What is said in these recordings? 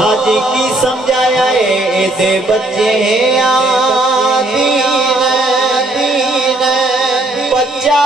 हाजी की समझाया ए बच्चे दीन दीन बच्चा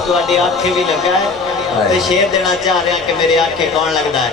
को आखे भी लगा है। तो शेर देना चाह रहा कि मेरे आखे कौन लगता है?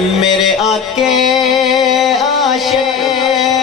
मेरे आखे आशे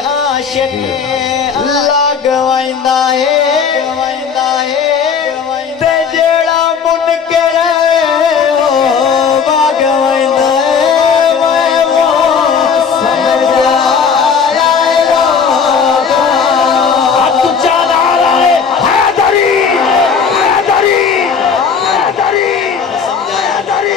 आशे लग है।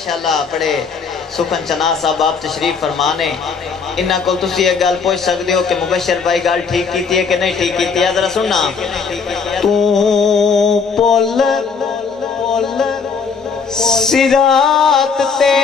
माशाल्लाह अपने सुखन चना साहब, आप तशरीफ़ फरमाने। इन्हों को एक गल पूछ सकते हो कि मुबशर भाई गल ठीक की है कि नहीं ठीक की है? जरा सुनना। तू पुल, सिरात ते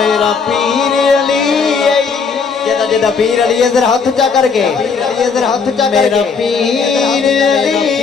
मेरा पीर अली जेदा जेदा पीर अली इधर हाथ ऊँचा करके। इधर हाथ चा करके। मेरा पीर अली।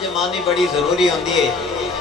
तर्ज बड़ी ज़रूरी होंगी है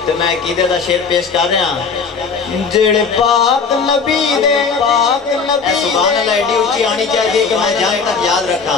तो मैं कीदे का शेर पेश कर रहा जेड़े पाक नबी दे पाक नबी सुभान एडी ऊँची आनी चाहिए कि मैं जान तक याद रखा।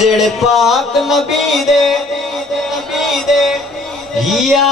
जेड़े पाक नबी दे नबी दे या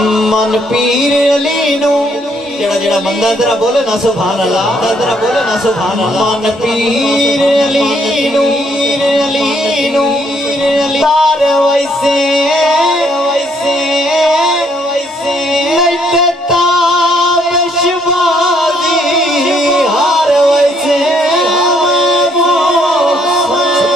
ਮਨ ਪੀਰ ਅਲੀ ਨੂੰ ਜਿਹੜਾ ਜਿਹੜਾ ਬੰਦਾ ਤੇਰਾ ਬੋਲੇ ਨਾ ਸੁਭਾਨ ਅੱਲਾ ਤੇਰਾ ਬੋਲੇ ਨਾ ਸੁਭਾਨ ਅੱਲਾ ਮਨ ਪੀਰ ਅਲੀ ਨੂੰ ਅਲੀ ਨੂੰ ਤਾਰ ਵੈਸੇ